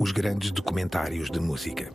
os grandes documentários de música.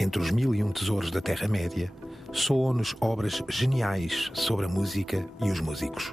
Entre os mil e um tesouros da Terra-média, soam-nos obras geniais sobre a música e os músicos.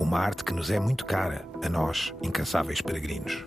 Uma arte que nos é muito cara, a nós, incansáveis peregrinos.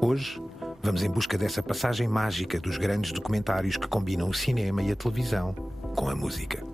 Hoje, vamos em busca dessa passagem mágica dos grandes documentários que combinam o cinema e a televisão com a música.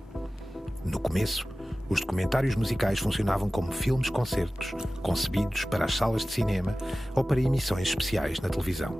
No começo, os documentários musicais funcionavam como filmes-concertos, concebidos para as salas de cinema ou para emissões especiais na televisão.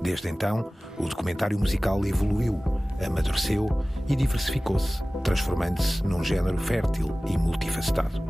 Desde então, o documentário musical evoluiu, amadureceu e diversificou-se, transformando-se num género fértil e multifacetado.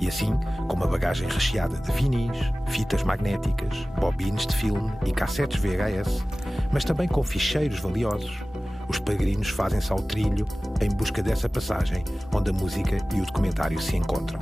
E assim, com uma bagagem recheada de vinis, fitas magnéticas, bobines de filme e cassetes VHS, mas também com ficheiros valiosos, os peregrinos fazem-se ao trilho em busca dessa passagem onde a música e o documentário se encontram.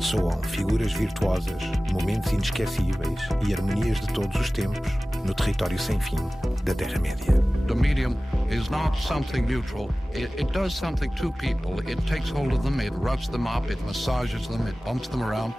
Soam figuras virtuosas, momentos inesquecíveis e harmonias de todos os tempos no território sem fim da Terra-média. The medium is not something neutral. It, it does something to people. It takes hold of them, it rubs them up, it massages them, it bumps them around.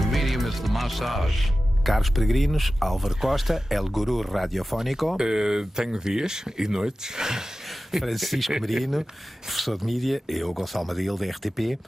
The medium is the massage. Caros peregrinos, Álvaro Costa, El Guru Radiofónico, Uh, tenho dias e noites. Francisco Merino, professor de mídia, eu, Gonçalo Madil, da RTP.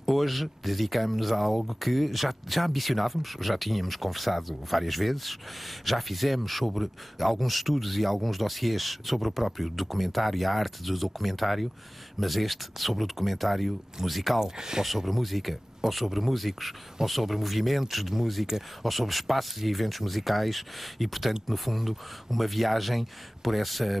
Hoje dedicamos-nos a algo que já, já ambicionávamos, já tínhamos conversado várias vezes, já fizemos sobre alguns estudos e alguns dossiês sobre o próprio documentário e a arte do documentário, mas este sobre o documentário musical, ou sobre música, ou sobre músicos, ou sobre movimentos de música, ou sobre espaços e eventos musicais e, portanto, no fundo, uma viagem por essa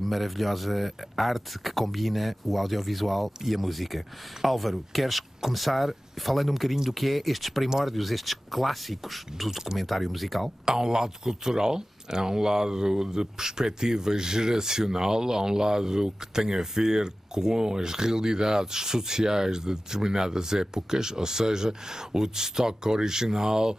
maravilhosa arte que combina o audiovisual e a música. Álvaro, queres começar falando um bocadinho do que é estes primórdios, estes clássicos do documentário musical? Há um lado cultural, há um lado de perspectiva geracional, há um lado que tem a ver com as realidades sociais de determinadas épocas, ou seja, o Woodstock original,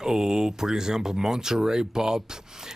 ou, por exemplo, Monterey Pop,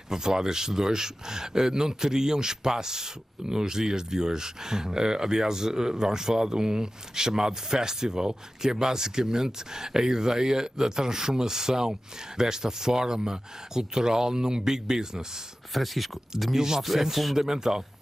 para falar destes dois, eh, não teriam espaço nos dias de hoje. Eh, Aliás, eh, vamos falar de um chamado festival, que é basicamente a ideia da transformação desta forma cultural num big business. Francisco, de Isto é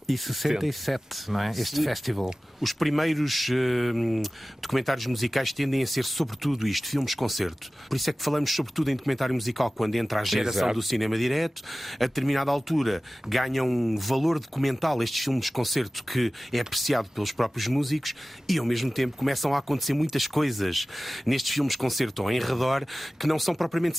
1967, fundamental. não é? Este festival. Os primeiros hum, documentários musicais tendem a ser, sobretudo, isto, filmes-concerto. Por isso é que falamos, sobretudo, em documentário musical quando entra a geração Exato. do cinema direto. A determinada altura ganham um valor documental estes filmes-concerto que é apreciado pelos próprios músicos e, ao mesmo tempo, começam a acontecer muitas coisas nestes filmes-concerto ou em redor que não são propriamente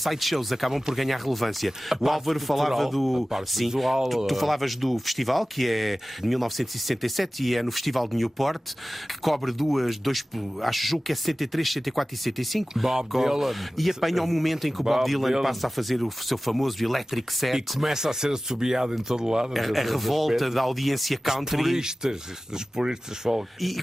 sideshows, acabam por ganhar relevância. O parte Álvaro cultural, falava do. a Sim, visual, tu, tu eh, falavas do festival, que é de 1967 e é no Festival de Newport, que cobre duas, dois, acho julgo que é 63, 64 e 65. Bob Co- Dylan. E apanha o momento em que o Bob, Bob Dylan, Dylan. passa a fazer o seu famoso Electric E Set. começa a ser assobiado em todo lado. A, a revolta da audiência country. puristas, dos puristas folk. E, e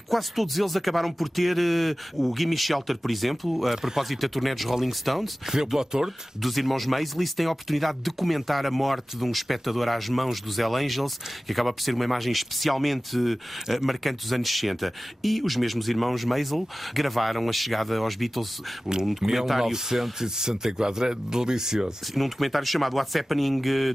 quase todos eles acabaram por ter eh, o Gimme Shelter, por exemplo, a propósito da turnê dos Rolling Stones, Que deu pela torto. dos irmãos Maisley, tem a oportunidade de documentar a morte de um espectador às mãos dos Hell Angels, que acaba por ser uma imagem especialmente eh, marcante dos anos 60. E os mesmos irmãos Maisel gravaram a chegada aos Beatles num documentário. 1964 é delicioso. Num documentário chamado What's Happening eh,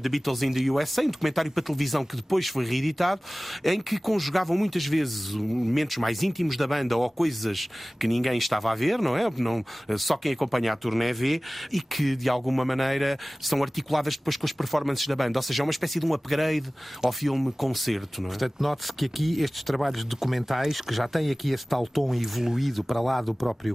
The Beatles in the USA, um documentário para televisão que depois foi reeditado, em que conjugavam muitas vezes momentos mais íntimos da banda ou coisas que ninguém estava a ver, não é? Não, eh, só quem acompanha a turnê vê, e que de alguma maneira são articuladas depois com as performances da banda. Ou seja, é uma espécie de um upgrade ao filme concerto, não é? Portanto, note-se que aqui estes trabalhos documentais, que já têm aqui esse tal tom evoluído para lá do próprio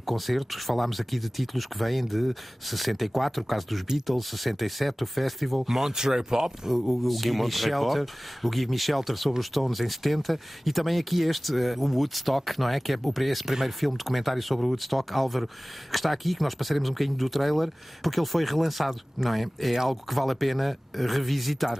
concerto, falámos aqui de títulos que vêm de 64, o caso dos Beatles, 67, o Festival, Monterey Pop. o, o, o Sim, Give Me Shelter, Pop. o Give Me Shelter sobre os Stones em 70 e também aqui este, eh, o Woodstock, não é? Que é o- esse primeiro filme documentário sobre o Woodstock, Álvaro, que está aqui, que nós passaremos um bocadinho do trailer, porque ele foi relançado, não é? É algo que vale a pena eh, revisitar.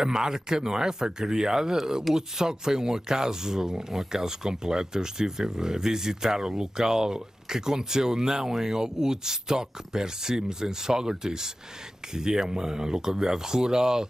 A marca, não é? Foi criada. O Woodstock foi um acaso, um acaso completo. Eu estive a visitar o local que aconteceu não em Woodstock per si, mas em Saugerties, que é uma localidade rural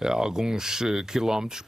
a alguns eh, quilómetros.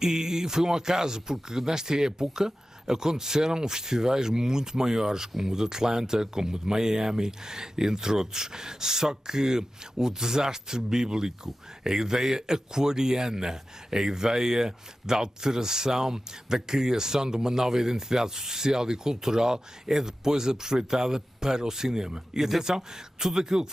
E foi um acaso, porque nesta época aconteceram festivais muito maiores, como o de Atlanta, como o de Miami, entre outros. Só que o desastre bíblico, a ideia aquariana, a ideia da alteração, da criação de uma nova identidade social e cultural é depois aproveitada para o cinema. E atenção, tudo aquilo que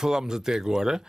falámos até agora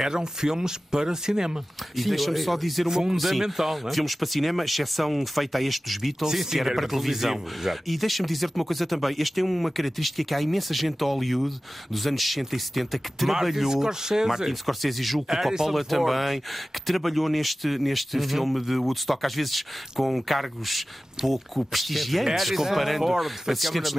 eram filmes para cinema. E deixa-me só dizer uma coisa. Fundamental, sim, Filmes para cinema, exceção feita a este dos Beatles, sim, sim, que era, era para televisão. E deixa-me dizer-te uma coisa também. Este tem uma característica que há imensa gente de Hollywood dos anos 60 e 70 que trabalhou. Martin Scorsese, Martin Scorsese e julgo que Coppola também, que trabalhou neste, neste uhum. filme de Woodstock, às vezes com cargos pouco prestigiantes, comparando Ford, assistentes de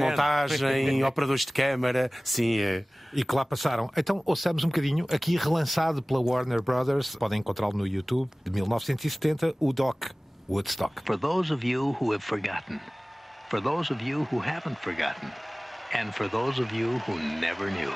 montagem, operadores de câmara. Sim, é. E que lá passaram. Então, ouçamos um bocadinho, aqui relançado pela Warner Brothers, podem encontrá-lo no YouTube, de 1970, o Doc Woodstock. For those of you who have forgotten, for those of you who haven't forgotten, and for those of you who never knew.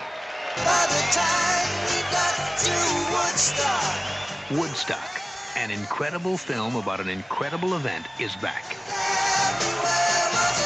By the time we got to Woodstock. Woodstock, an incredible film about an incredible event, is back.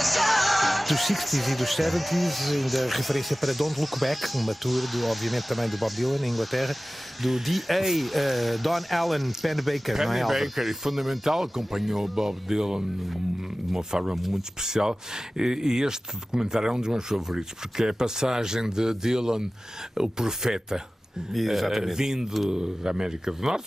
Dos 60s e dos 70s, ainda referência para Don't Look Back, uma tour, do, obviamente também do Bob Dylan, em Inglaterra, do D.A. Uh, eh, Don Allen Pennebaker, Penny não é? Baker, e fundamental, acompanhou Bob Dylan de uma forma muito especial. E, e este documentário é um dos meus favoritos, porque é a passagem de Dylan, o profeta uh, vindo da América do Norte,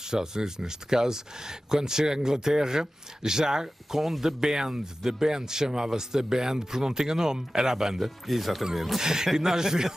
Estados Unidos neste caso, quando chega à Inglaterra, já com The Band. The Band chamava-se The Band porque não tinha nome, era a banda. Exatamente. e, nós vemos,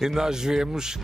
e nós vemos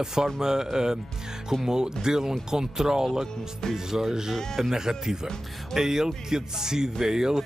a forma uh, como Dylan controla, como se diz hoje, a narrativa. É ele que a decide, é ele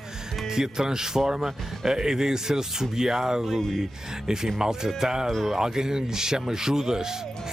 que a transforma, a ideia de ser assobiado e, enfim, maltratado. Alguém lhe chama Judas.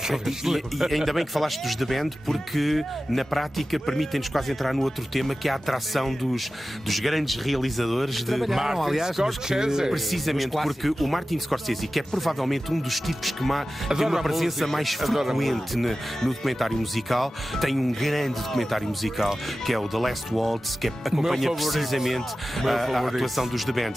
E, e, ainda bem que falaste dos The Band, porque na prática permitem-nos quase entrar no outro tema, que é a atração dos, dos grandes realizadores de Martin aliás, Scorsese. Precisamente porque o Martin Scorsese, que é provavelmente um dos tipos que má, tem uma presença mais frequente no, no, documentário musical, tem um grande documentário musical que é o The Last Waltz, que acompanha precisamente a, a, atuação dos The Band.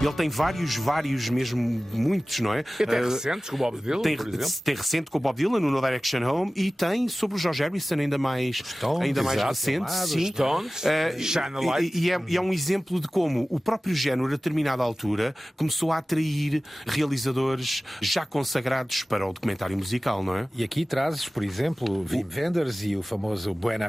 Ele tem vários, vários, mesmo muitos, não é? E tem uh, recentes com o Bob Dylan. Tem, tem recente com o Bob Dylan no No Direction Home e tem sobre o George Harrison ainda mais, Stones, ainda mais recente. Sim. Stones, uh. E, e, é, e, é, um exemplo de como o próprio género, a determinada altura, começou a atrair realizadores já consagrados para o documentário musical, não é? E aqui trazes, por exemplo, Wim Wenders e o famoso Buena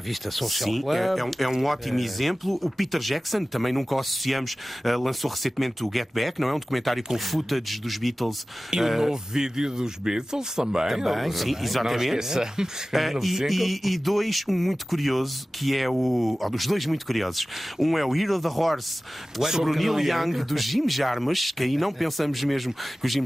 Vista Social Sim, Club. É, é, um, é um ótimo é... exemplo. O Peter Jackson, também nunca o associamos, uh, lançou recentemente o Get Back, não é? Um documentário com footage dos Beatles. E uh... o novo vídeo dos Beatles também. Também, sim, exatamente. Uh, e, e, e, dois, um muito curioso, que é o. Oh, dos dois muito curiosos. Um é o Hero of the Horse, sobre o Neil Young, do Jim Jarmusch, que aí não pensamos mesmo que o Jim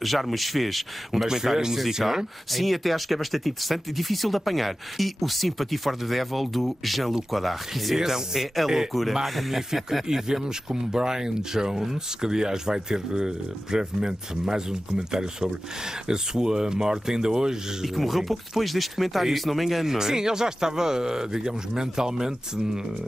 Jarmusch fez um Mas documentário fez, musical. Sim, sim, até acho que é bastante interessante, difícil de apanhar. E o Sympathy for the Devil, do Jean-Luc Godard, que isso então é a loucura. É magnífico. e vemos como Brian Jones, que aliás vai ter uh, brevemente mais um documentário sobre a sua morte ainda hoje. E que morreu pouco depois deste documentário, e, se não me engano, não é? Sim, ele já estava, digamos, mentalmente,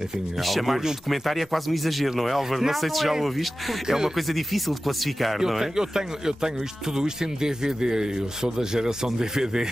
enfim. E chamar-lhe um documentário é quase um exagero, não é, Álvaro? Não, não sei não se já é, o ouviste. É uma coisa difícil de classificar, eu não tenho, é? Eu tenho, eu tenho isto, tudo isto em DVD. Eu sou da geração DVD.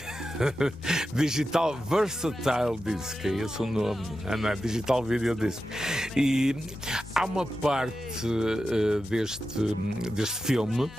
Digital Versatile Disc, é esse o nome. Ah, não é? Digital Video Disc. E há uma parte uh, deste, deste filme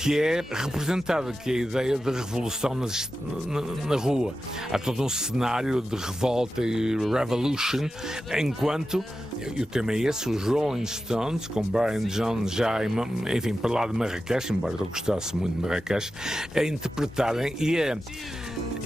que é representada, que é a ideia da revolução nas, na, na, rua. Há todo um cenário de revolta e revolution, enquanto, e o tema é esse, os Rolling Stones, com Brian Jones já, enfim, para lá de Marrakech, embora eu gostasse muito de Marrakech, a interpretarem e a.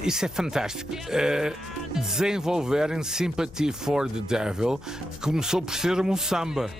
Isso é fantástico. Uh, desenvolverem Sympathy for the Devil, que começou por ser um samba.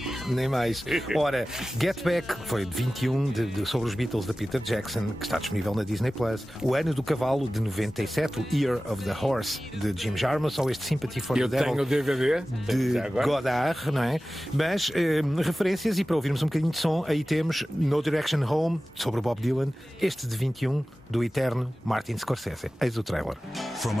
Nem mais. Ora, Get Back foi de 21 de, de, sobre os Beatles de Peter Jackson, que está disponível na Disney Plus. O Ano do Cavalo de 97, o Year of the Horse de Jim Jarmusch, ou este Sympathy for Eu the Devil. Eu tenho o DVD de Godard, não é? Mas eh, referências e para ouvirmos um bocadinho de som, aí temos No Direction Home sobre o Bob Dylan, este de 21 do eterno Martin Scorsese. Eis o trailer. From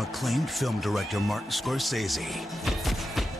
acclaimed film director Martin Scorsese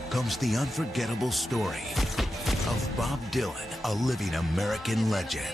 comes the unforgettable story of Bob Dylan, a living American legend.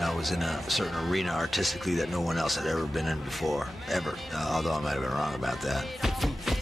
I was in a certain arena artistically that no one else had ever been in before, ever. Uh, although I might have been wrong about that.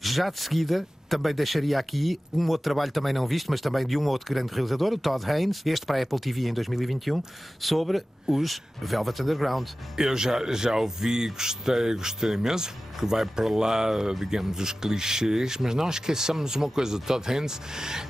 Já de seguida, também deixaria aqui um outro trabalho também não visto, mas também de um outro grande realizador, o Todd Haynes, este para a Apple TV em 2021, sobre os Velvet Underground. Eu já, já ouvi, gostei, gostei imenso, que vai para lá, digamos, os clichês, mas não esqueçamos uma coisa: Todd Haynes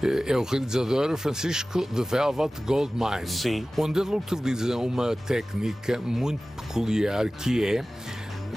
eh, é o realizador Francisco de Velvet Goldmine, Sim. onde ele utiliza uma técnica muito peculiar que é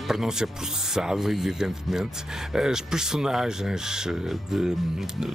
para não ser processado, evidentemente, as personagens eh, de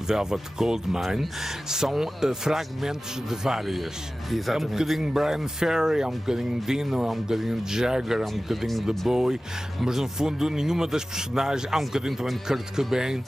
Velvet Goldmine são eh, fragmentos de várias. Exatamente. É um bocadinho Brian Ferry, é um bocadinho Dino, é um bocadinho de Jagger, é um bocadinho de Bowie, mas no fundo nenhuma das personagens, há um bocadinho também de Kurt Cobain,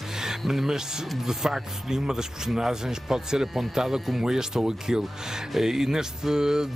mas de facto nenhuma das personagens pode ser apontada como este ou aquele. Eh, E neste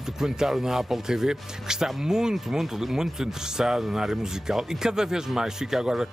documentário na Apple TV, que está muito, muito, muito interessado na área musical e cada vez mais fica agora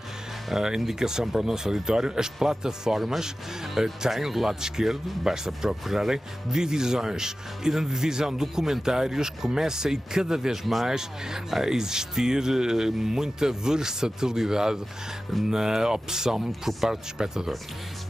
a indicação para o nosso auditório, as plataformas eh, têm do lado esquerdo, basta procurarem, divisões. E na divisão documentários começa e cada vez mais a existir eh, muita versatilidade na opção por parte do espectador.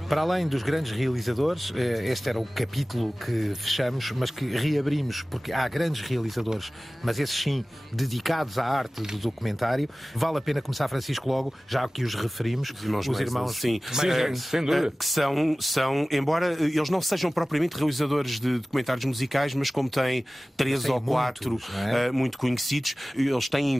Para além dos grandes realizadores, eh, este era o capítulo que fechamos, mas que reabrimos, porque há grandes realizadores, mas esses sim dedicados à arte do documentário. Vale a pena começar, Francisco, logo, já que os referimos, os irmãos Manson, sim. Sim, Eh, sem dúvida. eh, Que são, são, embora eles não sejam propriamente realizadores de documentários musicais, mas como têm três têm ou quatro muitos, não é? muito conhecidos, eles têm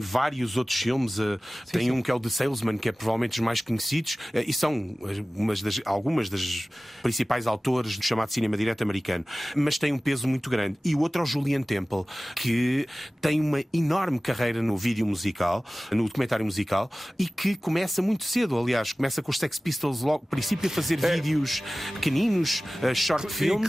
vários outros filmes. eh, tem um que é o The Salesman, que é provavelmente os mais conhecidos, e são eh, umas das, algumas das principais autores do chamado cinema direto americano. Mas tem um peso muito grande. E o outro é o Julian Temple, que tem uma enorme carreira no vídeo musical, no documentário musical, e que começa muito cedo, aliás, começa com os Sex Pistols logo, princípio, a fazer vídeos pequeninos, eh, short films.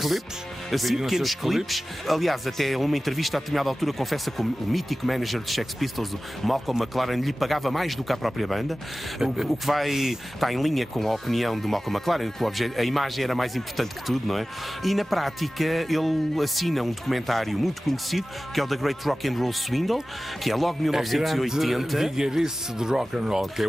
clipes. Assim, nos pequenos clipes. Aliás, até uma entrevista a determinada altura confessa que o o mítico manager dos Sex Pistols, Malcolm McLaren, lhe pagava mais do que a própria banda, o, o que vai está em linha com a opinião do Malcolm McLaren, que o obje- a imagem era mais importante que tudo, não é? E na prática ele assina um documentário muito conhecido, que é o The Great Rock and Roll Swindle, que é logo de A grande 1980. vigarice de rock and roll, que é a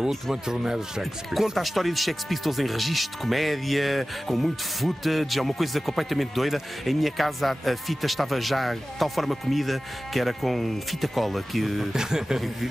última turnê dos Sex Pistols. Conta a história dos Sex Pistols em registro de comédia, com muito footage, é uma coisa completamente doida. Em minha casa a, a fita estava já de tal forma comida que era com fita cola que,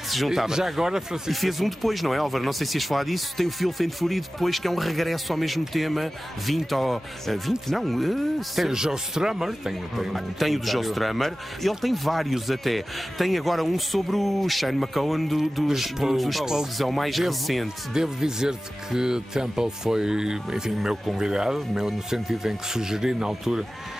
que se juntava. Já agora, E Francisco. fez um depois, não é, Álvaro? Não sei se ias falar disso. Tem o Filth and Fury depois, que é um regresso ao mesmo tema. 20 ou. eh, 20? Não. eh, Tem o Joe Strummer, tem, tem, um tem o do Joe Strummer, ele tem vários até. Tem agora um sobre o Shane McCowan do- dos, Pogues. dos Pogues, é o mais Devo- recente. Devo dizer-te que Temple foi, enfim, meu convidado, meu, no sentido em que sugeri na altura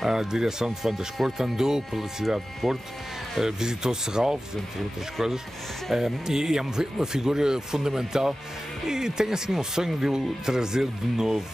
a direção de Fantasporto, andou pela cidade de Porto, visitou Serralves, entre outras coisas, eh, e é uma fi- uma figura fundamental. E tenho assim um sonho de o trazer de novo.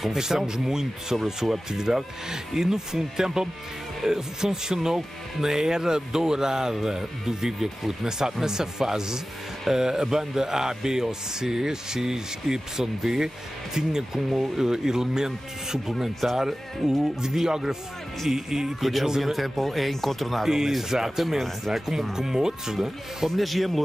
Conversamos Então- muito sobre a sua atividade. E, no fundo, Temple eh, funcionou na era dourada do videoclube. Nessa, nessa fase, eh, a banda A, B ou C, X, Y, D, tinha como eh, elemento suplementar o videógrafo. E, e, E Julian Temple é incontornável. Exatamente, não é? não é? Como, como outros, não é? Homenageamos-lo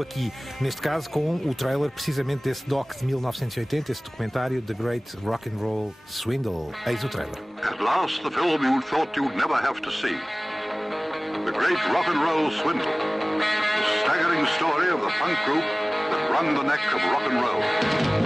aqui, neste caso, com o trailer precisamente desse doc de 1980, esse documentário The Great Rock and Roll Swindle. Eis o trailer. At last, the film you thought you'd never have to see. The Great Rock and Roll Swindle. The staggering story of the punk group that wrung the neck of rock and roll.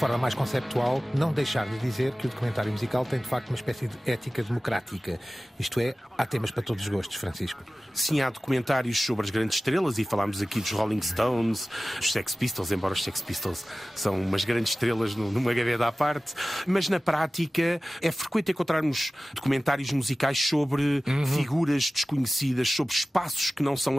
Forma mais conceptual, não deixar de dizer que o documentário musical tem de facto uma espécie de ética democrática. Isto é, há temas para todos os gostos, Francisco. Sim, há documentários sobre as grandes estrelas e falámos aqui dos Rolling Stones, dos Sex Pistols, embora os Sex Pistols são umas grandes estrelas nu- numa gaveta à parte, mas na prática é frequente encontrarmos documentários musicais sobre figuras desconhecidas, sobre espaços que não são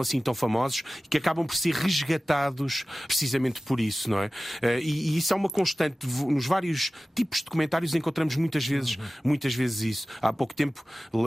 assim tão famosos e que acabam por ser resgatados precisamente por isso, não é? Eh, E, e isso é uma constante. Portanto, nos vários tipos de documentários encontramos muitas vezes, uhum. muitas vezes isso. Há pouco tempo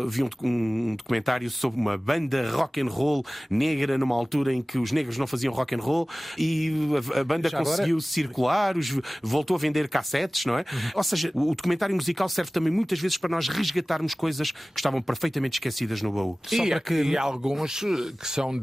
vi um, um, documentário sobre uma banda rock and roll negra numa altura em que os negros não faziam rock and roll e a, a banda Já conseguiu agora... circular, os, voltou a vender cassetes, não é? Uhum. Ou seja, o, documentário musical serve também muitas vezes para nós resgatarmos coisas que estavam perfeitamente esquecidas no baú. E, Só para que... e alguns que são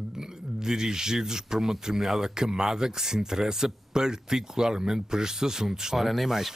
dirigidos por uma determinada camada que se interessa particularmente por estes assuntos. É? Ora, não? nem mais.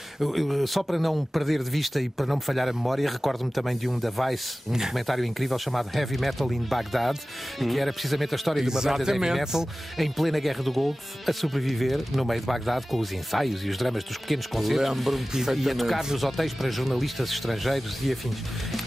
Só para não perder de vista e para não me falhar a memória, recordo-me também de um da Vice, um documentário incrível chamado Heavy Metal in Baghdad, hum. que era precisamente a história de uma banda de heavy metal em plena Guerra do Golfo a sobreviver no meio de Bagdad com os ensaios e os dramas dos pequenos concertos e, e a tocar nos hotéis para jornalistas estrangeiros e afins.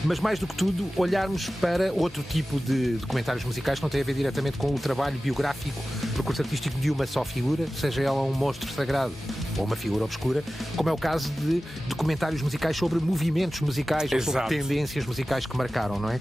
Mas mais do que tudo, olharmos para outro tipo de documentários musicais que não tem a ver diretamente com o trabalho biográfico, percurso artístico de uma só figura, seja ela um monstro sagrado ou uma figura obscura, como é o caso de documentários musicais sobre movimentos musicais Exato. ou sobre tendências musicais que marcaram, não é?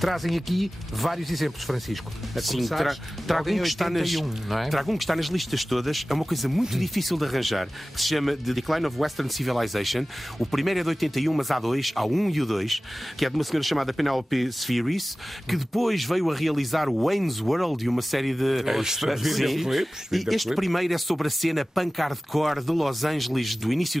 Trazem aqui vários exemplos, Francisco. Sim, tra trago, um que está nas, é? trago um que está nas listas todas, é uma coisa muito hum. difícil de arranjar, que se chama The Decline of Western Civilization. O primeiro é de 81, mas há dois, há um e o dois, que é de uma senhora chamada Penelope Spheris, que depois veio a realizar o Wayne's World e uma série de. É, Sim. E este primeiro é sobre a cena punk hardcore de Los Angeles do início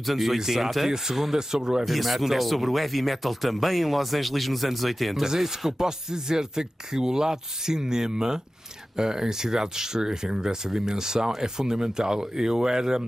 dos anos Exato, 80. E a segunda é sobre o heavy metal. E a segunda é sobre o heavy metal também em Los Angeles nos anos 80. Mas é isso que eu posso dizer-te que o lado cinema uh, em cidades enfim, dessa dimensão é fundamental. Eu era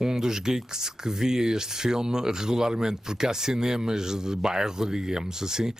um dos geeks que via este filme regularmente, porque há cinemas de bairro, digamos assim,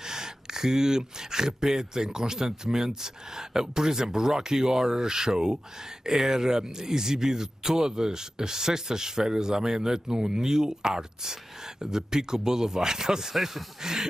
que repetem constantemente. Uh, por exemplo, Rocky Horror Show era exibido todas as sextas-feiras à meia-noite no New Art de Pico Boulevard. Ou seja,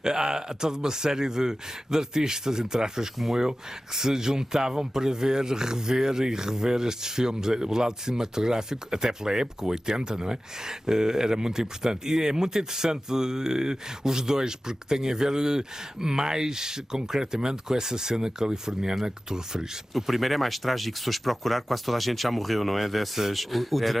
há, toda uma série de, de artistas, entre aspas, como eu, que se juntavam para ver, rever e rever estes filmes. O lado cinematográfico, até pela época, 80, não é? Eh, era muito importante. E é muito interessante eh, os dois, porque têm a ver eh, mais concretamente com essa cena californiana que tu referiste. O primeiro é mais trágico, se fores procurar, quase toda a gente já morreu, não é? Dessas. O, o Era...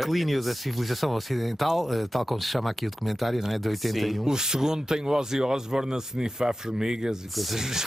declínio da civilização ocidental, tal como se chama aqui o documentário, não é? De 81. Sim. O segundo tem o Ozzy Osbourne a snifar formigas e coisas assim.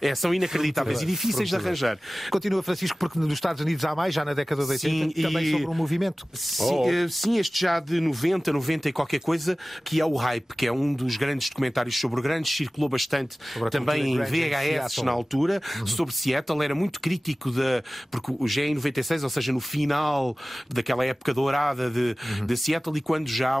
é, são inacreditáveis e difíceis de arranjar. Continua, Francisco, porque nos Estados Unidos há mais, já na década de 80, sim, também e... sobre um movimento. Sim, oh. Eh, sim, este já de 90, 90 e qualquer coisa, que é o Hype, que é um dos grandes documentários sobre o grande, circulou bastante também em VHS na altura, uhum. sobre Seattle, era muito crítico da. Porque o G em 96, ou seja, no final daquela época dourada de, uhum. de Seattle, e quando já há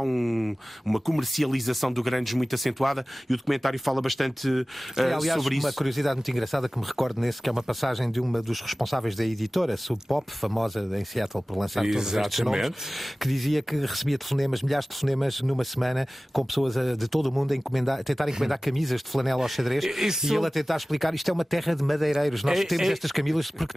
um, uma comercialização do Grandes muito acentuada, e o documentário fala bastante uh, é, aliás, sobre isso. Uma curiosidade muito engraçada que me recordo nesse, que é uma passagem de uma dos responsáveis da editora Sub Pop, famosa em Seattle por lançar todos estes nomes, que dizia que recebia telefonemas, milhares de telefonemas numa semana, com pessoas a, de todo o mundo a, encomendar, a tentar encomendar camisas de flanela ao xadrez isso... e ele a tentar explicar isto é uma terra de madeireiros. Nós é, temos é... estas camisas porque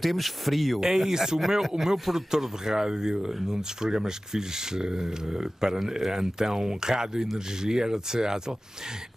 temos frio. É isso. O meu, o meu produtor de rádio, num dos programas que fiz uh, para então Rádio Energia, era de Seattle,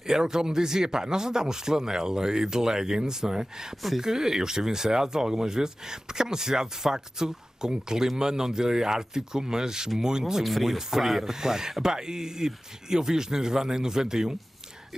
era o que ele me dizia: pá, nós andamos de flanela e de leggings, não é? Porque Sim. eu estive em Seattle algumas vezes, porque é uma cidade de facto com um clima, não direi ártico, mas muito, muito frio. Muito frio. Claro, claro. Epá, e, e, eu vi os Nirvana em 91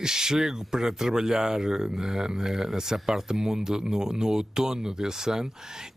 chego para trabalhar na, na, nessa parte do mundo no, no, outono desse ano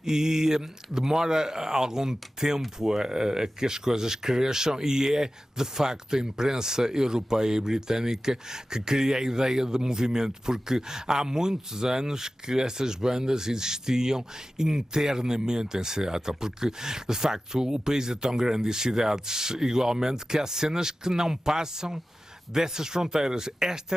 e hum, demora algum tempo a, a, que as coisas cresçam e é de facto a imprensa europeia e britânica que cria a ideia de movimento, porque há muitos anos que essas bandas existiam internamente em Seattle, porque de facto o país é tão grande e cidades igualmente que há cenas que não passam dessas fronteiras. Esta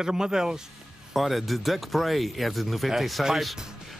era uma delas. Ora, The Duck Prey é de 96. É, hype.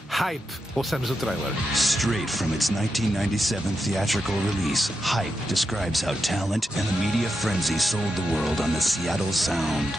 Hype. Ouçamos o trailer. Straight from its 1997 theatrical release, Hype describes how talent and the media frenzy sold the world on the Seattle Sound.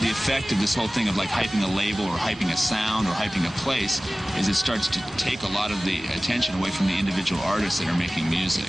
The effect of this whole thing of like hyping a label or hyping a sound or hyping a place is it starts to take a lot of the attention away from the individual artists that are making music.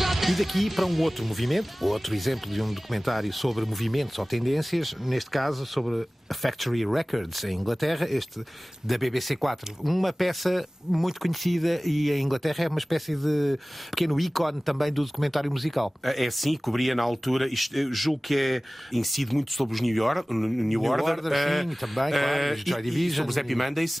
E daqui para um outro movimento, outro exemplo de um documentário sobre movimentos ou tendências, neste caso sobre Factory Records, em Inglaterra, este da BBC 4. Uma peça muito conhecida e em Inglaterra é uma espécie de pequeno ícone também do documentário musical. É sim, cobria na altura. Isto, julgo que é, incide muito sobre os New, York, New, New Order. Order sim, uh, também, claro, uh, Joy e, Division. E sobre os Happy Mondays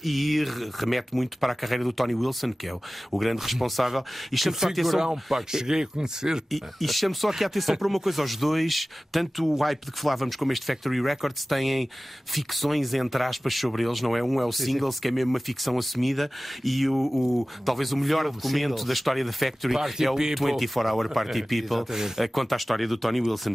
e remete muito para a carreira do Tony Wilson, que é o, o grande responsável. E chamo só atenção. Pá, que cheguei a conhecer. E, e chamo só aqui a atenção para uma coisa: os dois, tanto o hype de que falávamos como este Factory Records, têm ficções, entre aspas, sobre eles, não é? Um é o Singles, que é mesmo uma ficção assumida, e o, o talvez o melhor documento singles. da história da Factory Party é o People. 24 Hour Party People, eh, conta a história do Tony Wilson,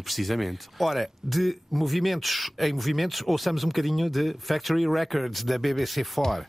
precisamente. Ora, de movimentos em movimentos, ouçamos um bocadinho de Factory Records da BBC4.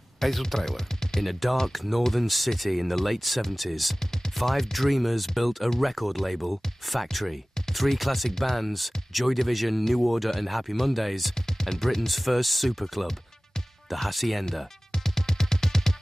In a dark northern city in the late 70s, five dreamers built a record label, Factory. Three classic bands, Joy Division, New Order, and Happy Mondays, and Britain's first super club, the Hacienda.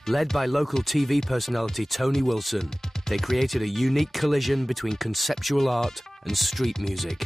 Led by local TV personality Tony Wilson, they created a unique collision between conceptual art and street music.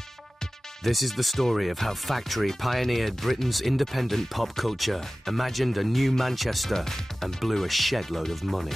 This is the story of how Factory pioneered Britain's independent pop culture, imagined a new Manchester, and blew a shed-load of money.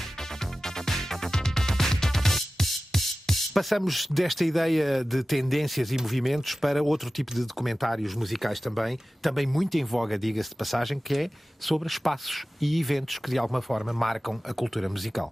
Passamos desta ideia de tendências e movimentos para outro tipo de documentários musicais também, também muito em voga, diga-se de passagem, que é sobre espaços e eventos que de alguma forma marcam a cultura musical.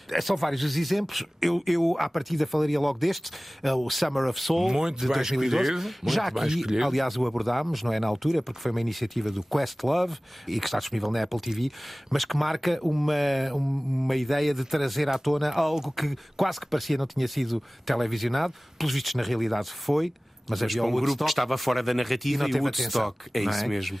São vários os exemplos. Eu, eu, à partida, falaria logo deste, eh, o Summer of Soul, muito de 2012. Escolhido, Já aqui, aliás, o abordámos, não é na altura, porque foi uma iniciativa do Questlove e que está disponível na Apple TV, mas que marca uma, uma ideia de trazer à tona algo que quase que parecia não tinha sido televisionado, pelos vistos, na realidade foi. Mas, mas havia um grupo que estava fora da narrativa e, e Woodstock. Atenção, é isso é? mesmo.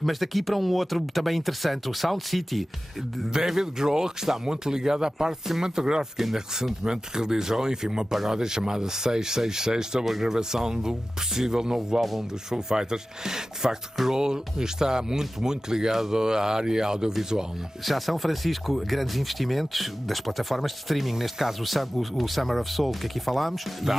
Mas daqui para um outro também interessante, o Sound City. David Grohl, que está muito ligado à parte cinematográfica, ainda recentemente realizou, enfim, uma paródia chamada 666 sobre a gravação do possível novo álbum dos Foo Fighters. De facto, Grohl está muito, muito ligado à área audiovisual. Não? É? Já São Francisco, grandes investimentos das plataformas de streaming, neste caso o, o Summer of Soul, que aqui falámos, da,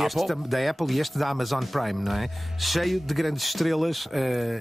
e Apple? Este, da Apple e este da Amazon Prime, não é? Cheio de grandes estrelas uh,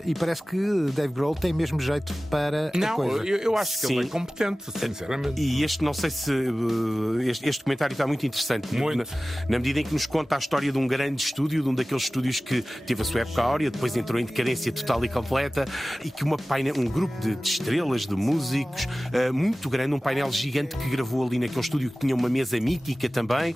e parece que Dave Grohl tem mesmo jeito para não, a coisa. Eu, eu acho que Sim. ele é competente, sinceramente. E este, não sei se. Uh, este, este documentário está muito interessante. Muito. Na, na, medida em que nos conta a história de um grande estúdio, de um daqueles estúdios que teve a sua época áurea, depois entrou em decadência total e completa, e que uma painel, um grupo de, de estrelas, de músicos, uh, muito grande, um painel gigante que gravou ali naquele estúdio que tinha uma mesa mítica também.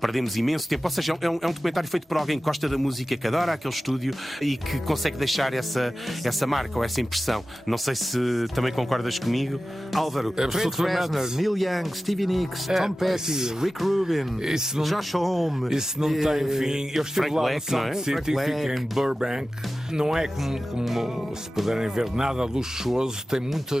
Perdemos imenso tempo. Ou seja, é um, é um documentário feito por alguém que gosta da música, que adora aquele estúdio e que consegue deixar essa, essa marca ou essa impressão. Não sei se também concordas comigo. Álvaro, Trent Reznor, Neil Young, Stevie Nicks, é, Tom Petty, isso, Rick Rubin, isso não, Josh Homme. Isso não tem fim. Eu estive Frank lá Black, no é? City, em Burbank. Não é como, como, se puderem ver, nada luxuoso, tem muito a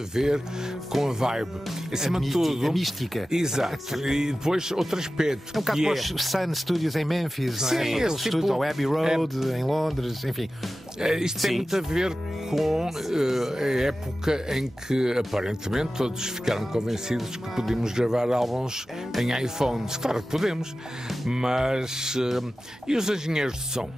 ver com a vibe. Acima de tudo. A mística. Exato. E depois outro aspecto. É um bocado é... Sun Studios em Memphis, Sim, não é? esse estúdio tipo... ao Abbey Road, é... em Londres, enfim. É, isto tem muito a ver com uh, a época em que aparentemente todos ficaram convencidos que podíamos gravar álbuns em iPhones. Claro que podemos, mas. Uh, e os engenheiros de som?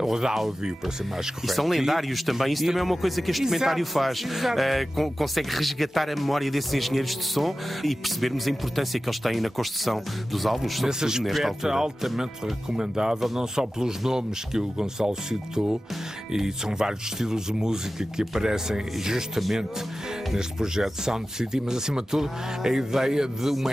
Ou de áudio, para ser mais correto. E são lendários e, também. Isso e, também é uma coisa que este exato, documentário faz. Uh, consegue resgatar a memória desses engenheiros de som e percebermos a importância que eles têm na construção dos álbuns, Nesse aspecto nesta altura. é altamente recomendável, não só pelos nomes que o Gonçalo citou, e são vários estilos de música que aparecem justamente neste projeto Sound City, mas acima de tudo a ideia de uma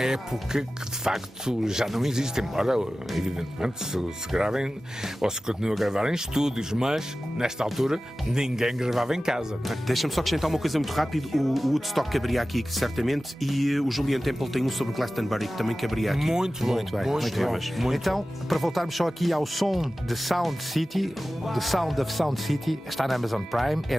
época que de facto já não existe, embora evidentemente se, se gravem ou se continuem a gravar em estúdios, mas nesta altura ninguém gravava em casa. Deixa-me só acrescentar uma coisa muito rápido. O, o Woodstock caberia aqui, certamente, e o Julian Temple tem um sobre Glastonbury que também caberia aqui. Muito bom, muito bem. Muito bom. Muito então, para voltarmos só aqui ao som de Sound City, The Sound of Sound City, está na Amazon Prime, é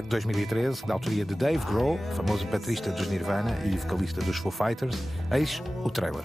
de 2013, da autoria de Dave Grohl, famoso baterista dos Nirvana e vocalista dos Foo Fighters. Eis o trailer.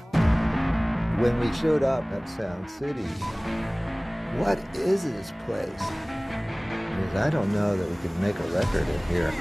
When we showed up at Sound City, what is this place? Because I don't know that we could make a record in here.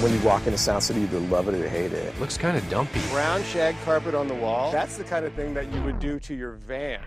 When you walk into Sound City, you either love it or hate it. Looks kind of dumpy. Brown shag carpet on the wall. That's the kind of thing that you would do to your van.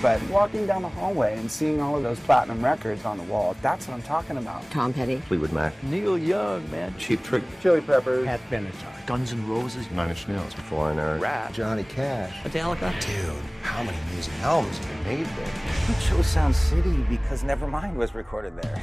But walking down the hallway and seeing all of those platinum records on the wall, that's what I'm talking about. Tom Petty. Fleetwood Mac. Neil Young, man. Cheap Trick. Chili Peppers. Pat Benatar. Guns N' Roses. Nine Inch Nails. Foreigner. Rat. Johnny Cash. Metallica. Dude, how many music albums have been made there? We chose Sound City because Nevermind was recorded there.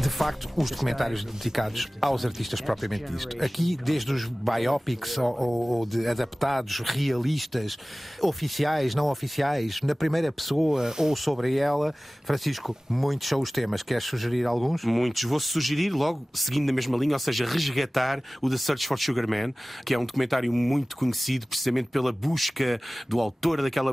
De facto, os documentários dedicados aos artistas propriamente disto. Aqui, desde os biopics ou, ou de adaptados, realistas, oficiais, não oficiais, na primeira pessoa ou sobre ela, Francisco, muitos são os temas. Queres sugerir alguns? Muitos. Vou sugerir logo, seguindo na mesma linha, ou seja, resgatar o The Search for Sugar Man, que é um documentário muito conhecido precisamente pela busca do autor daquela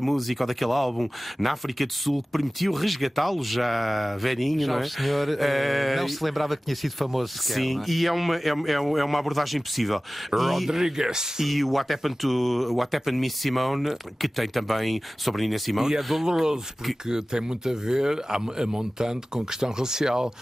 música ou daquele álbum na África do Sul, que permitiu resgatá-lo já velhinho, Já não o é? senhor eh, Eh, não se lembrava que tinha sido famoso sequer, Sim, é? e é uma, é, é- é uma abordagem possível. E- Rodrigues. E, o What Happened to What Happened Miss Simone, que tem também sobre Nina Simone. E é doloroso, porque tem muito a ver, a a montante, com a questão racial,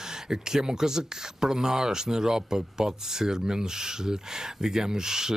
que é uma coisa que para nós na Europa pode ser menos, eh, digamos,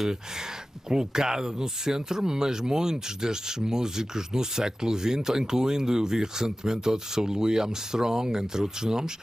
colocada no centro, mas muitos destes músicos no século XX, incluindo, eu vi recentemente outro sobre Louis Armstrong, entre outros nomes,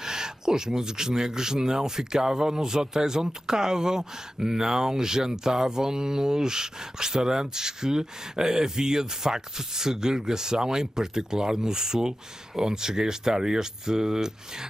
os músicos negros não ficavam nos hotéis onde tocavam, não jantavam nos restaurantes que eh, havia de facto segregação, em particular no Sul, onde cheguei a estar. Este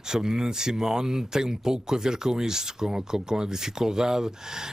sobre Nina Simone tem um pouco a ver com isso, com, com, com a dificuldade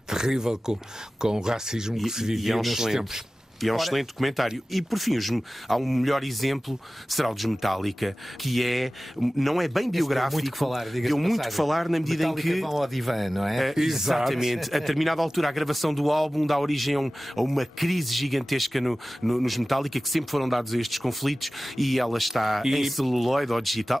terrível com, com o racismo que se e vivia é um nesses tempos. E é um excelente documentário. E por fim, os- há um melhor exemplo, será o dos Metallica, que é não é bem biográfico. Deu muito que falar, diga-se Deu de muito passagem. que falar na medida Metallica em que. vão ao divã, não é? É, exatamente. A determinada altura, a gravação do álbum dá origem a, um- a uma crise gigantesca no- no- nos Metallica, que sempre foram dados a estes conflitos, e ela está E- em celuloide ou digital.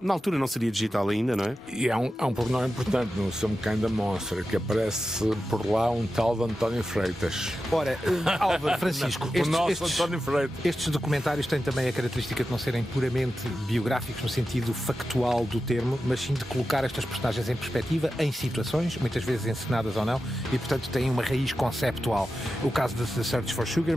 Na altura não seria digital ainda, não é? E há um, há um pormenor importante no Some Kind of Monster, que aparece por lá um tal de António Freitas. Ora, eh, Álvaro Francisco, o estes, nosso estes- António Freitas. estes documentários têm também a característica de não serem puramente biográficos no sentido factual do termo, mas sim de colocar estas personagens em perspectiva, em situações, muitas vezes encenadas ou não, e portanto têm uma raiz conceptual. O caso de The Search for Sugar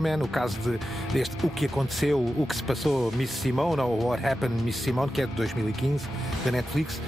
Man, o caso de deste O que aconteceu, o que se passou Miss Simone, ou What Happened Miss Simone, que é de 2015, da Netflix.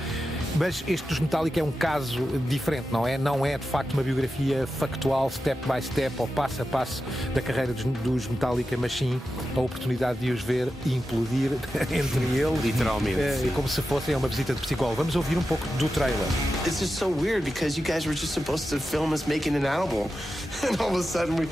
Mas este dos Metallica é um caso diferente, não é? Não é de facto uma biografia factual, step by step ou passo a passo da carreira dos, dos Metallica, mas sim a oportunidade de os ver implodir entre eles. Literalmente, sim. como se fossem uma visita de psicólogo. Vamos ouvir um pouco do trailer. It's just so weird because you guys were just supposed to film us making an album. And all of a sudden we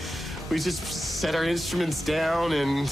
we just set our instruments down and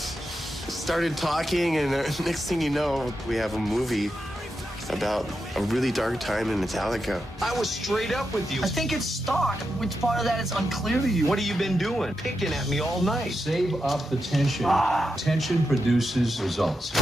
started talking and uh, next thing you know, we have a movie about a really dark time in Metallica. I was straight up with you. I think it's stock. Which part of that is unclear to you? What have you been doing? Picking at me all night. Save up the tension. Tension produces results.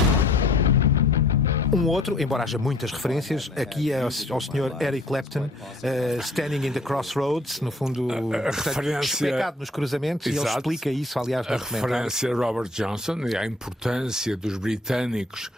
Um outro, embora haja muitas referências, aqui é ao, ao Sr. Eric Clapton, eh, Standing in the Crossroads, no fundo, a referência- nos cruzamentos, e ele Exato. explica isso, aliás, no A referência a Robert Johnson e à importância dos britânicos.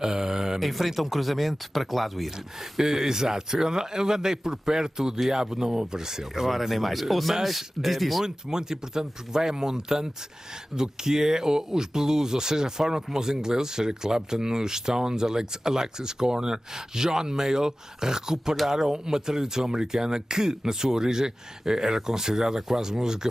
ah, Enfrenta um cruzamento, para que lado ir? eh, Exato. Eu andei por perto, o diabo não apareceu. Ora, nem mais. Ouçamos, Mas é disso. muito, muito importante porque vai a montante do que é os blues, ou seja, a forma como os ingleses, Eric Clapton, os Stones, Alex, Alexis Corner, John Mayall, recuperaram uma tradição americana que, na sua origem, eh, era considerada quase música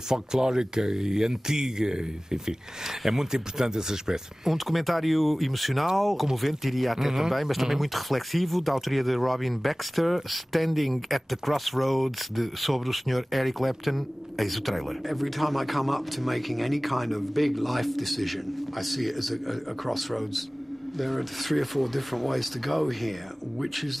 folclórica e antiga. Enfim, é muito importante esse aspecto. Um documentário emocional, comovente, diria até Uhum, também, mas também uhum. muito reflexivo, da autoria de Robin Baxter, Standing at the Crossroads, de- sobre o Sr. Eric Clapton. Eis o trailer. Every time I come up to making any kind of big life decision, I see it as a, a, a crossroads. There are three or four different ways to go here. Which is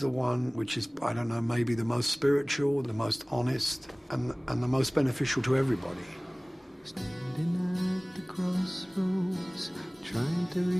the one which is, I don't know, maybe the most spiritual, the most honest, and, and the most beneficial to everybody?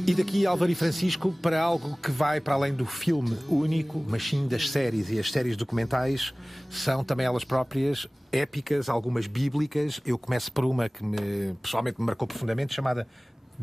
E daqui, Álvaro e Francisco, para algo que vai para além do filme único, mas sim das séries. E as séries documentais são também elas próprias épicas, algumas bíblicas. Eu começo por uma que me, pessoalmente me marcou profundamente, chamada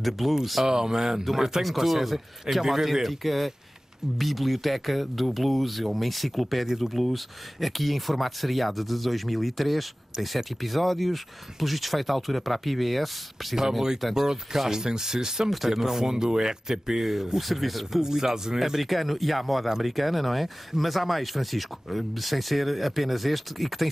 The Blues, Oh, man. do Martin Scorsese, que é uma DVD. autêntica biblioteca do blues, ou uma enciclopédia do blues, aqui em formato seriado de 2003. Tem sete episódios, pelos vistos feita à altura para a PBS, precisamente. Public portanto, Broadcasting System, que é Portanto, no um- fundo o RTP o serviço público americano e à moda americana, não é? Mas há mais, Francisco, eh, sem ser apenas este, e que tem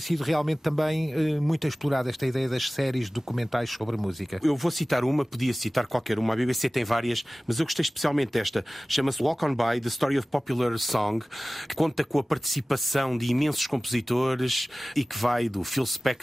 sido realmente também eh, muito explorada esta ideia das séries documentais sobre música. Eu vou citar uma, podia citar qualquer uma. A BBC tem várias, mas eu gostei especialmente desta. Chama-se Walk On By, The Story of Popular Song, que conta com a participação de imensos compositores e que vai do Phil Spector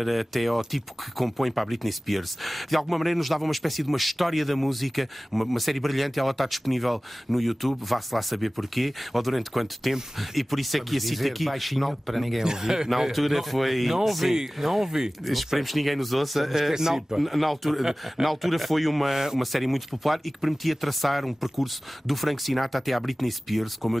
até ao tipo que compõe para a Britney Spears. De alguma maneira nos dava uma espécie de uma história da música, uma, uma série brilhante. Ela está disponível no YouTube, vá-se lá saber porquê, ou durante quanto tempo, e por isso é que a cito dizer aqui. baixinho para ninguém ouvir. Na altura Não- foi. Não ouvi, Sim. não ouvi. Esperemos que ninguém nos ouça. Eh, na- na altura, na altura foi uma, uma série muito popular e que permitia traçar um percurso do Frank Sinatra até à Britney Spears, como eu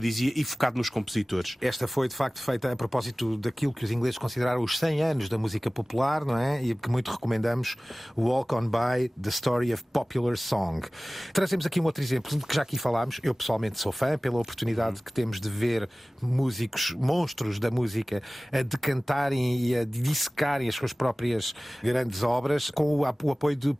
dizia, e focado nos compositores. Esta foi de facto feita a propósito daquilo que os ingleses consideraram os 100 anos da música popular, não é? E que muito recomendamos, Walk On By, The Story of Popular Song. Trazemos aqui um outro exemplo que já aqui falámos. Eu pessoalmente sou fã pela oportunidade que temos de ver músicos, monstros da música, a decantarem e a dissecarem as suas próprias grandes obras, com o, ap- o apoio de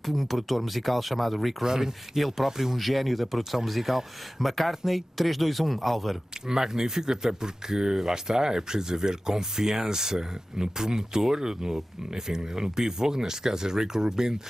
um produtor musical chamado Rick Rubin, ele próprio um gênio da produção musical. McCartney, 321, Álvaro. Magnífico, até porque lá está, é preciso haver confiança no promotor, no, enfim, no pivô, neste caso é Rick Rubin,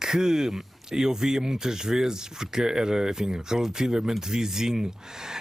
que eu via muitas vezes porque era, enfim, relativamente vizinho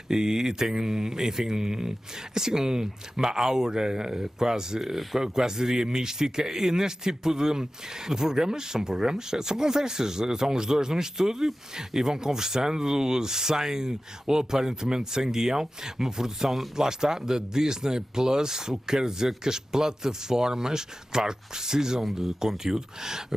e, e tem, enfim, assim, um- uma aura quase, qua- quase diria mística. E neste tipo de, de programas, são programas, são conversas, estão os dois num estúdio e vão conversando sem, ou aparentemente sem guião, uma produção, lá está, da Disney Plus, o que quer dizer que as plataformas, claro precisam de conteúdo,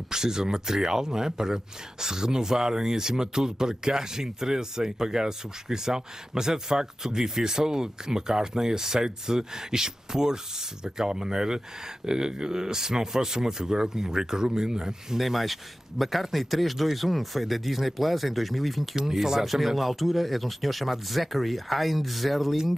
precisam de material, não é? Para se renovarem e, acima de tudo, para que haja interesse em pagar a subscrição, mas é de facto difícil que McCartney aceite expor-se daquela maneira eh, se não fosse uma figura como Rick Rubin, não é? Nem mais. McCartney 321 foi da Disney Plus em 2021. Falámos Exatamente. nele na altura. É de um senhor chamado Zachary Heinzerling.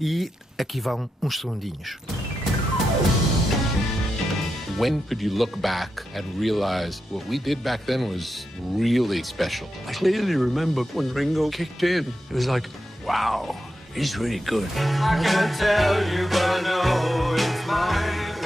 E aqui vão uns segundinhos. When could you look back and realize what we did back then was really special? I clearly remember when Ringo kicked in. It was like, wow, he's really good. I can't tell you, but I know it's mine.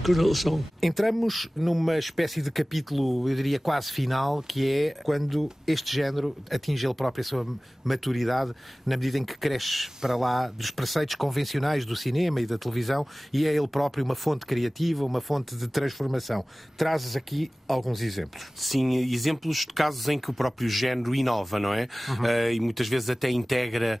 Song. Entramos numa espécie de capítulo, eu diria quase final, que é quando este género atinge ele próprio a sua maturidade, na medida em que cresce para lá dos preceitos convencionais do cinema e da televisão e é ele próprio uma fonte criativa, uma fonte de transformação. Trazes aqui alguns exemplos. Sim, exemplos de casos em que o próprio género inova, não é? Eh, e muitas vezes até integra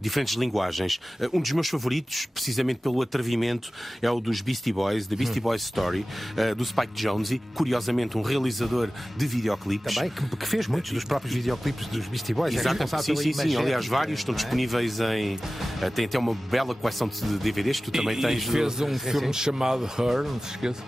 diferentes linguagens. Eh, um dos meus favoritos, precisamente pelo atrevimento, é o dos Beastie Boys, The Beastie Boys Story, eh, do Spike Jonze, curiosamente um realizador de videoclipes. Também, que, que fez muitos dos próprios videoclipes dos Beastie Boys. É Exato, responsável sim, sim, sim. Aliás, vários estão é? disponíveis em. eh, Tem até uma bela coleção de DVDs que tu também e, tens. e fez do- um filme chamado Her, não se esqueça.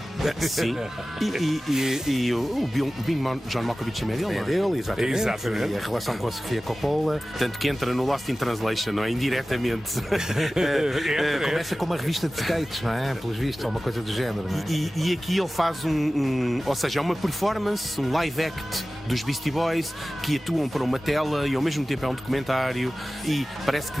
Sim. E, e- e- e o, Bill, o Bing John Malkovich é dele, É não dele, exatamente. Exatamente. E a relação com a Sofia Coppola. Tanto que entra no Lost in Translation, não é? Indiretamente. Eh, Começa com uma revista de skates, não é? Pelos vistos, ou uma coisa do género, é? E, e aqui ele faz um, um- Ou seja, é uma performance, um live act dos Beastie Boys que atuam para uma tela e ao mesmo tempo é um documentário. E parece que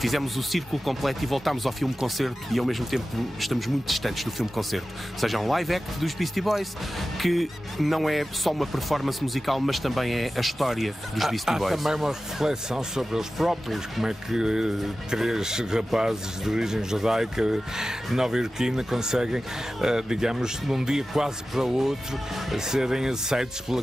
fizemos o círculo completo e voltámos ao filme-concerto e ao mesmo tempo estamos muito distantes do filme-concerto. Ou seja, é um live act dos Beastie Boys que não é só uma performance musical, mas também é a história dos Beastie Há Boys. também uma reflexão sobre eles próprios, como é que eh, três rapazes de origem judaica nova-iorquina conseguem, eh, digamos, num dia quase para outro, serem aceitos pela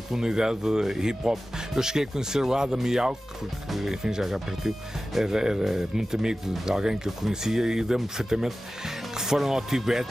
comunidade hip-hop. Eu cheguei a conhecer o Adam Yauch, porque, enfim, já já partiu, era, era muito amigo de alguém que eu conhecia e deu-me perfeitamente que foram ao Tibete,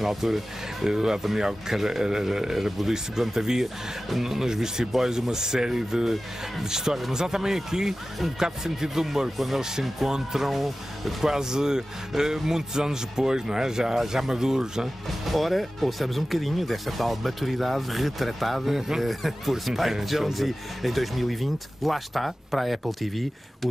na, altura, eh, o Adam Yauch era, era, era, budista, portanto havia nos Beastie Boys uma série de, de histórias. Mas há também aqui um bocado de sentido de humor, quando eles se encontram quase eh, muitos anos depois, não é? Já, já maduros, não é? Ora, ouçamos um bocadinho dessa tal maturidade retratada eh, por Spike Jonze em 2020. Lá está, para a Apple TV, o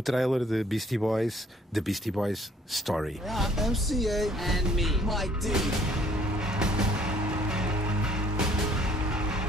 trailer de Beastie Boys, The Beastie Boys Story. MCA and me, Mike D.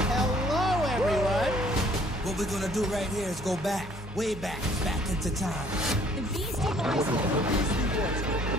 Hello, everyone. What we're gonna do right here is go back, way back, back into time. The Beastie Boys. The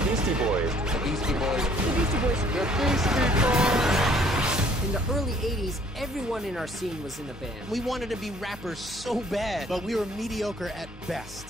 Beastie Boys. The Beastie Boys. The Beastie Boys. The Beastie Boys. In the early 80s, everyone in our scene was in the band. We wanted to be rappers so bad, but we were mediocre at best.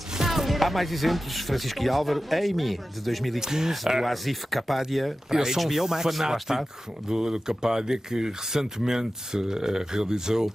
Há mais exemplos, Francisco e Álvaro, Amy, de 2015, do Asif Kapadia, para a Eu sou HBO um Max. fanático do, do Capadia que recentemente eh, realizou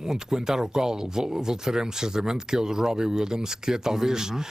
um documentário ao qual vol- voltaremos certamente, que é o de Robbie Williams, que é talvez Uhum.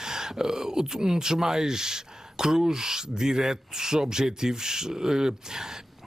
o- um dos mais crus, diretos, objetivos, eh,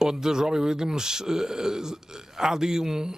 onde Robbie Williams eh, há ali um,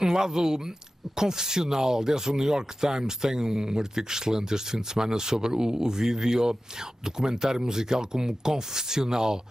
um lado confessional. Aliás, o New York Times tem um artigo excelente este fim de semana sobre o, o vídeo documentário musical como confessional.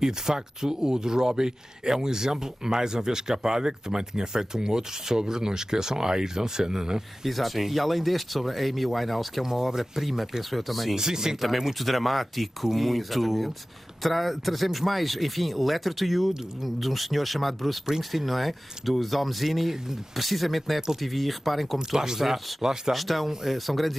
E, de facto, o de Robbie é um exemplo, mais uma vez, Capadia, que também tinha feito um outro sobre, não esqueçam, a Ayrton Senna, não é? Exato. E além deste, sobre a Amy Winehouse, que é uma obra-prima, penso eu também. Sim, sim, sim, também muito dramático, muito. Exatamente. Tra- trazemos mais, enfim, Letter to You, de, de um senhor chamado Bruce Springsteen, não é? Do Dom Zini, precisamente na Apple TV. E reparem como todos está, estes lá está. Estão, eh, são grandes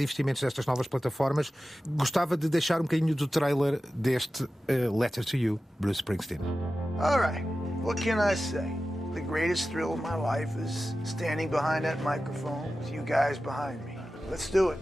investimentos destas novas plataformas. Gostava de deixar um bocadinho do trailer deste eh, Letter to You, Bruce Springsteen. All right, what can I say? The greatest thrill of my life is standing behind that microphone with you guys behind me. Let's do it.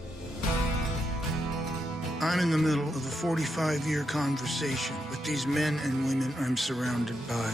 I'm in the middle of a 45 year conversation with these men and women I'm surrounded by.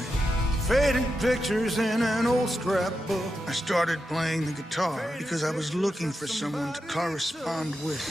Faded pictures in an old scrapbook. I started playing the guitar because I was looking for someone to correspond with.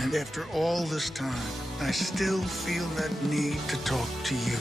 And after all this time, I still feel that need to talk to you.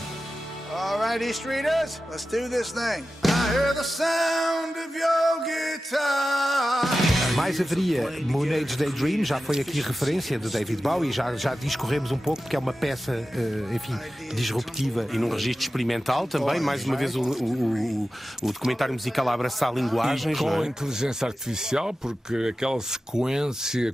All right, East Streeters, let's do this thing. I hear the sound of your guitar. Mais haveria Moon Age Daydream, já foi aqui referência de David Bowie, já, já discorremos um pouco, porque é uma peça, eh, enfim, disruptiva. E num registro experimental também, mais uma vez o, o- o- documentário musical a abraçar linguagens. E com a é? inteligência artificial, porque aquela sequência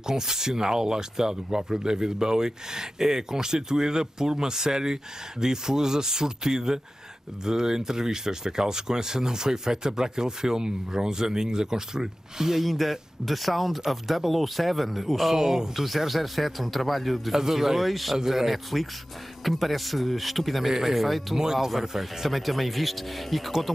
confessional, lá está, do próprio David Bowie, é constituída por uma série difusa, sortida de entrevistas. Aquela sequência não foi feita para aquele filme, eram uns aninhos a construir. E ainda The Sound of 007, o som do 007, um trabalho de Adorei, 22 da adorei. Netflix, que me parece estupidamente É, bem é, feito. muito Álvaro bem feito. também também viste e que conta um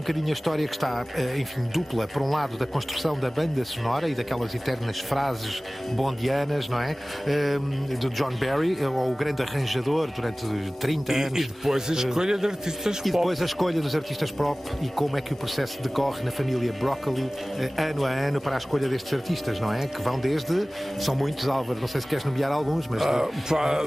bocadinho a história que está, eh, enfim, dupla. Por um lado, da construção da banda sonora e daquelas eternas frases bondianas, não é? Ehm, do John Barry, eh, ou o grande arranjador durante 30 E- anos. e depois a escolha Eh, de artistas E depois a escolha dos artistas pop e como é que o processo decorre na família Broccoli, eh, ano a ano, para a escolha destes artistas, não é? Que vão desde. São muitos, Álvaro, não sei se queres nomear alguns, mas. Ah, pá,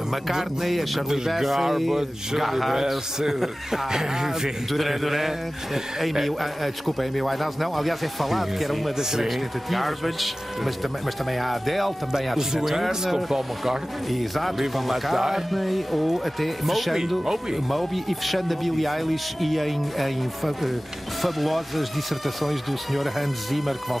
McCartney, a Bassey, Garbage, Shirley Garrett, ah. Duran Duran, Amy, ah, ah, desculpa, Amy Winehouse, não, aliás é falado Sim, que era sim. uma das Sim. grandes tentativas. Garbage. Mas, também, mas também há a Adele, também há a Tina Turner. com Paul McCartney. Exato, Paul. McCartney, ou até Moby, fechando Moby. E fechando a Billie Eilish e em, em eh, fabulosas dissertações do Sr. Hans Zimmer, que vale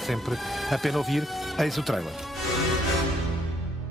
sempre a pena ouvir. Eis o trailer.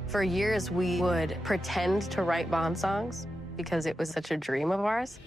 For years, we would pretend to write Bond songs because it was such a dream of ours.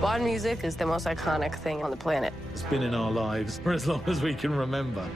Bond music is the most iconic thing on the planet. It's been in our lives for as long as we can remember.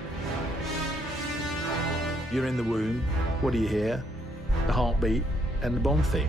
You're in the womb. What do you hear? The heartbeat and the Bond theme.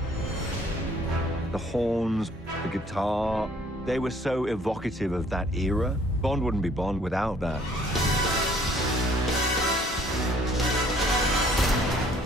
The horns, the guitar, they were so evocative of that era. Bond wouldn't be Bond without that.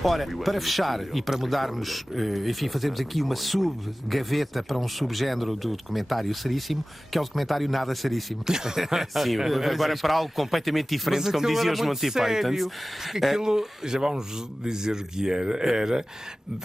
Ora, para fechar e para mudarmos, eh, enfim, fazermos aqui uma sub-gaveta para um subgénero do documentário seríssimo, que é o documentário Nada Seríssimo. Sim, agora para algo completamente diferente, como diziam os Monty Python. Porque aquilo, já vamos dizer o que era, era,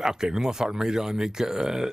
ok, de uma forma irónica,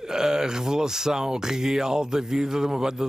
a, revelação real da vida de uma banda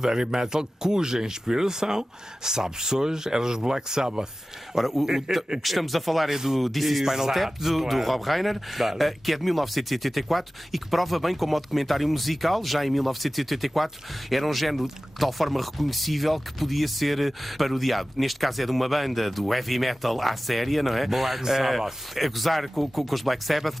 de heavy metal cuja inspiração, sabe-se hoje, era os Black Sabbath. Ora, o, o- o que estamos a falar é do This is Spinal Exato, do, do claro. Rob Reiner, eh, que é de 1984 e que prova bem como o documentário musical, já em 1984, era um género de tal forma reconhecível que podia ser eh, parodiado. Neste caso é de uma banda do heavy metal à séria, não é? Black Eh, Sabbath. a gozar com, com- com os Black Sabbath,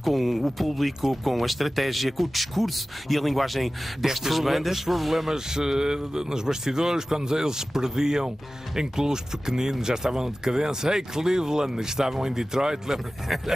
com o público, com a estratégia, com o discurso e a linguagem destas Os bandas. Os problemas eh, nos bastidores, quando eles se perdiam em clubes pequeninos, já estavam em decadência. Hey, Cleveland, estavam em Detroit. lembra?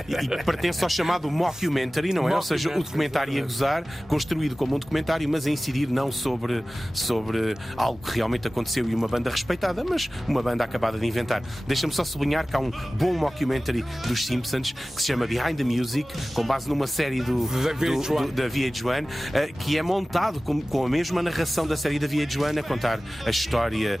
E, e pertence ao chamado mockumentary, não é? Ou seja, o documentário a gozar, construído como um documentário, mas a incidir não sobre, sobre algo que realmente aconteceu e uma banda respeitada, mas uma banda acabada de inventar. Deixa-me só sublinhar que há um bom mockumentary dos Simpsons que se chama Behind the Music, com base numa série do, Da do- VH1. do- da VH1, eh, que é montado com, com a mesma narração da série da VH1 a contar a história,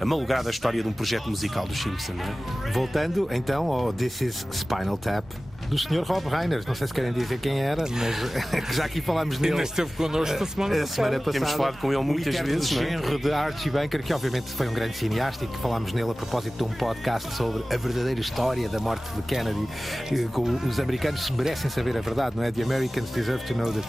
a malograda história de um projeto musical dos Simpsons, não é? Voltando então ao This is Spinal Tap do Sr. Rob Reiner. Não sei se querem dizer quem era, mas já aqui falámos nele. Ainda esteve connosco na semana a passada. semana passada. Temos falado com ele muitas o vezes, não é? genro de Archie Bunker, que obviamente foi um grande cineasta e que falámos nele a propósito de um podcast sobre a verdadeira história da morte de Kennedy. que Os americanos merecem saber a verdade, não é? The Americans deserve to know the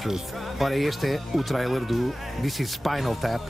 truth. Ora, este é o trailer do This is Spinal Tap,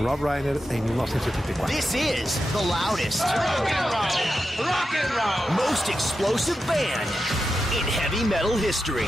Rob Reiner, em 1984. This is the loudest, rock and roll, rock and roll, most explosive band in heavy metal history.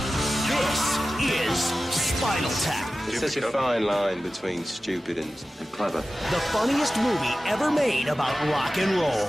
This is Spinal Tap, It's such a fine line between stupid and, and clever. the funniest movie ever made about rock and roll.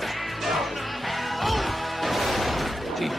He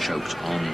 choked on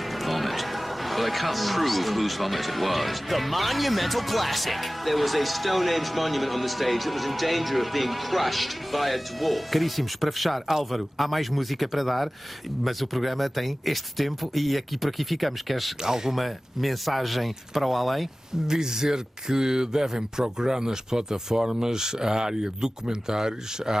vomit. Well, they can't prove whose vomit it was. The monumental classic. There was a Stone Age monument on the stage that was in danger of being crushed by a dwarf. Caríssimos, para fechar, Álvaro, há mais música para dar, mas o programa tem este tempo e aqui por aqui ficamos. Queres alguma mensagem para o além? Dizer que devem procurar nas plataformas a área documentários, a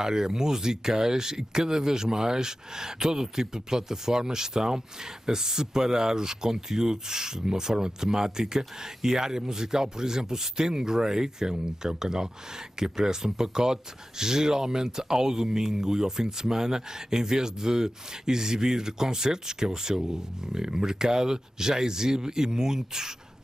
área musicais e cada vez mais todo o tipo de plataformas estão a separar os conteúdos de uma forma temática. E a área musical, por exemplo, o Stingray, que é um, que é um canal que aparece num pacote, geralmente ao domingo e ao fim de semana, em vez de exibir concertos, que é o seu mercado, já exibe e muitos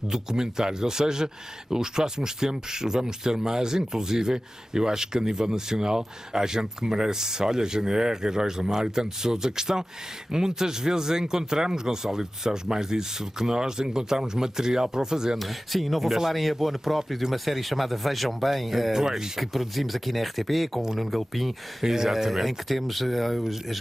documentários. Ou seja, os próximos tempos vamos ter mais, inclusive, eu acho que a nível nacional há gente que merece, olha, GNR, Heróis do Mar e tantos outros. A questão, muitas vezes, é encontrarmos, Gonçalo, e tu sabes mais disso do que nós, encontrarmos material para o fazer, não é? Sim, não vou Ainda- falar em abono próprio de uma série chamada Vejam Bem, Pois. que produzimos aqui na RTP com o Nuno Galpim, Exatamente. em que temos os- as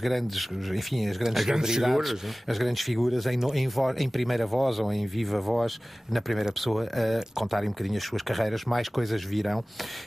grandes, enfim, as grandes As grandes celebridades, figuras, as grandes figuras em, em em primeira voz ou em viva voz, na primeira pessoa, a contarem um bocadinho as suas carreiras. Mais coisas virão.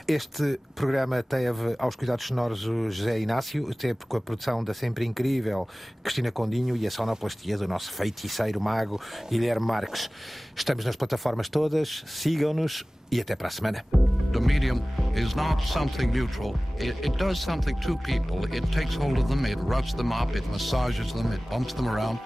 Este programa teve aos cuidados sonoros o José Inácio, teve com a produção da sempre incrível Cristina Condinho e a sonoplastia do nosso feiticeiro mago Guilherme Marques. Estamos nas plataformas todas, sigam-nos e até para a semana. The medium is not something neutral. It, it does something to people. It takes hold of them, it them up, it massages them, it bumps them around.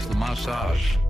Is the massage.